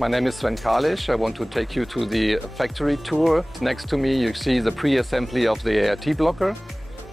My name is Sven Kalisch. I want to take you to the factory tour. Next to me you see the pre-assembly of the ART blocker.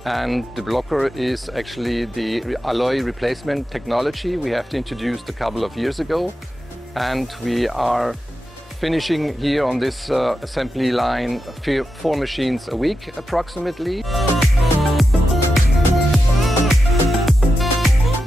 And the blocker is actually the alloy replacement technology we have introduced a couple of years ago. And we are finishing here on this uh, assembly line four machines a week approximately.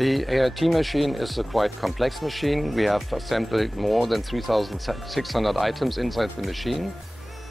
The ART machine is a quite complex machine. We have assembled more than 3,600 items inside the machine.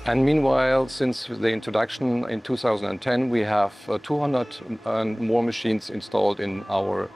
And meanwhile, since the introduction in 2010, we have uh, 200 and more machines installed in our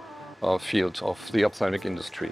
uh, field of the ophthalmic industry.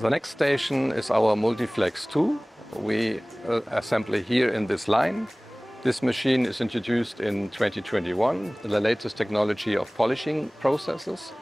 The next station is our Multiflex 2. We uh, assemble here in this line. This machine is introduced in 2021, the latest technology of polishing processes.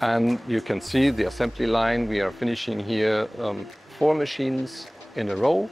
And you can see the assembly line. We are finishing here um, four machines in a row.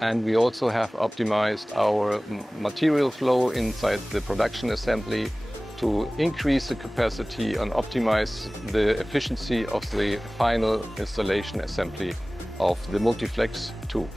And we also have optimized our material flow inside the production assembly to increase the capacity and optimize the efficiency of the final installation assembly of the Multiflex 2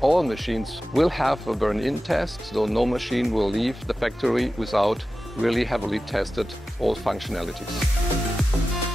all machines will have a burn-in test, so no machine will leave the factory without really heavily tested all functionalities.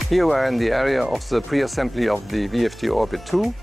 Here we are in the area of the pre-assembly of the VFT Orbit 2.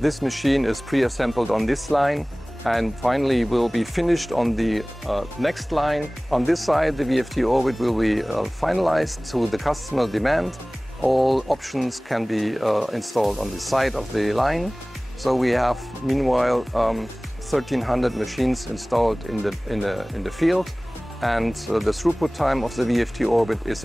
This machine is pre-assembled on this line and finally will be finished on the uh, next line. On this side, the VFT Orbit will be uh, finalized to the customer demand. All options can be uh, installed on the side of the line. So we have, meanwhile, um, 1,300 machines installed in the, in the, in the field. And uh, the throughput time of the VFT Orbit is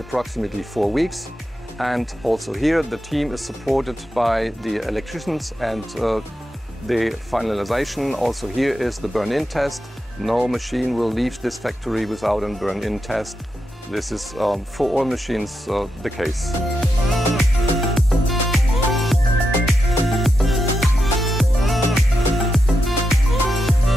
approximately four weeks. And also here, the team is supported by the electricians and uh, the finalization also here is the burn-in test. No machine will leave this factory without a burn-in test. This is um, for all machines uh, the case.